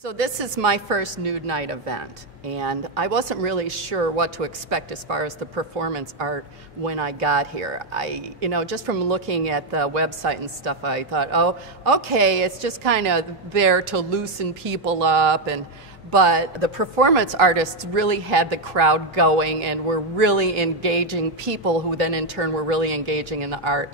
So, this is my first Nude Nite event, and I wasn't really sure what to expect as far as the performance art when I got here. I, you know, just from looking at the website and stuff, I thought, oh, okay, it's just kind of there to loosen people up and but the performance artists really had the crowd going and were really engaging people who then in turn were really engaging in the art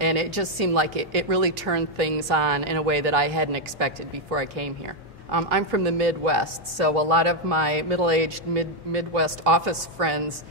and it just seemed like it, it really turned things on in a way that i hadn't expected before i came here um, I'm from the Midwest, so a lot of my middle aged mid- Midwest office friends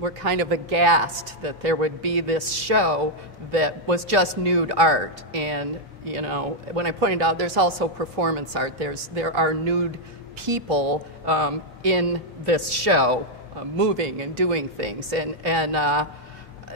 were kind of aghast that there would be this show that was just nude art. And, you know, when I pointed out there's also performance art, there's, there are nude people um, in this show uh, moving and doing things. And, and uh,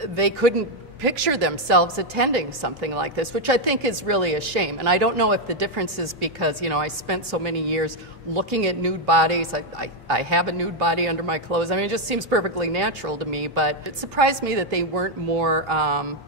they couldn't picture themselves attending something like this, which I think is really a shame. And I don't know if the difference is because, you know, I spent so many years looking at nude bodies. I, I, I, have a nude body under my clothes. I mean, it just seems perfectly natural to me, but it surprised me that they weren't more, um,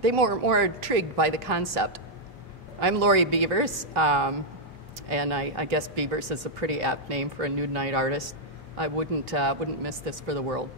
they more, more intrigued by the concept. I'm Lori Beavers, um, and I, I, guess Beavers is a pretty apt name for a Nude Nite artist. I wouldn't, uh, wouldn't miss this for the world.